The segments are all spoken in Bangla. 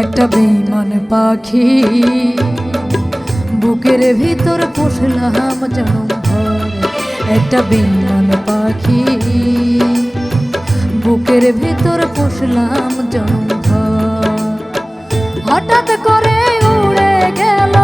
একটা বেইমান পাখি। বুকের ভিতর পুষলাম জনম ভর। একটা বেইমান পাখি। বুকের ভিতর পুষলাম জনম হঠাৎ করে উড়ে গেল।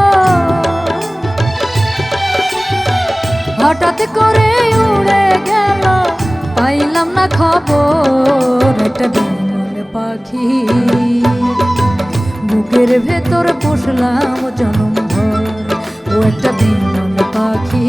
হঠাৎ করে উড়ে গেল। পাইলাম না খবর, একটা বিমল পাখি। বুকের ভেতর পুষলাম জনম ও একটা বিমান পাখি।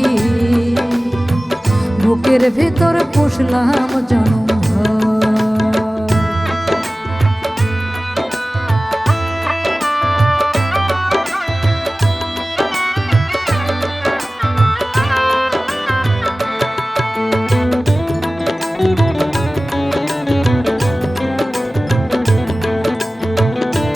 বুকের ভেতর পুষলাম জনম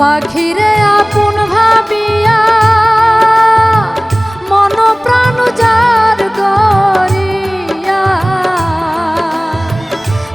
পাখিরে আপন ভাবিয়া মন প্রাণ যার করিয়া।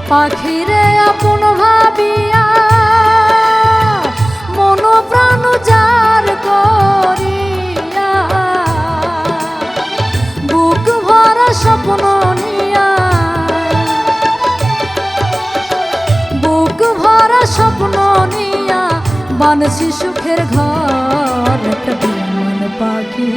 পাখিরে আপন ভাবিয়া মন প্রাণ যার করিয়া। বুক ভরা স্বপ্ন বানসি সুখের ঘর, একটা বিমান পাখি।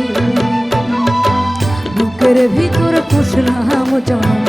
বুকের ভিতর পুষলাম জন্ম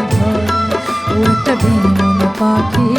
ও একটা বিমান পাখি।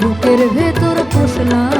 বুকের ভেতর পুষলাম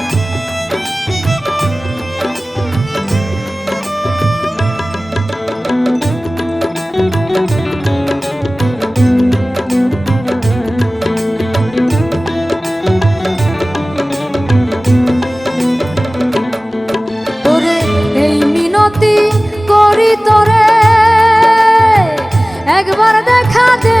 একবার দেখা দে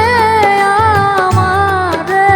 আমারে।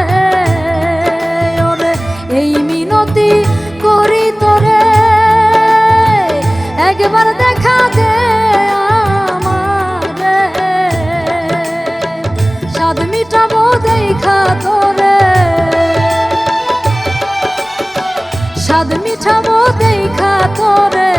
ওরে, এই মিনতি করি তোরে। একবার দেখা দে আমারে। স্বাদ মিটাবো দেখা তোরে। স্বাদ মিঠাবো দেখা তোরে।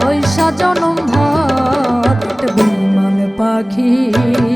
বৈশা পাখি।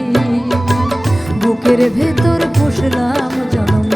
বুকের ভেতর পুষলাম জনম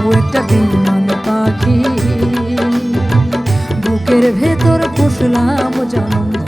ও একটা বিমান পাখি। বুকের ভেতর পুষলাম জনম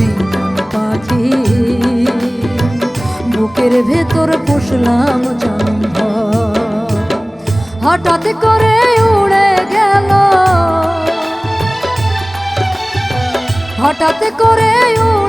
ও পাখি বুকের ভেতর পুষলাম জনম। হঠাৎ করে উড়ে গেল হঠাৎ করে উড়ে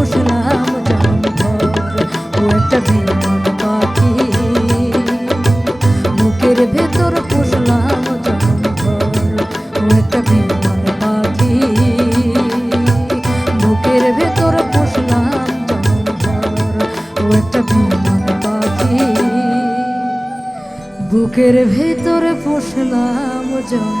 বুকের ভেতরে পুষলাম জন্ম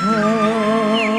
ভর।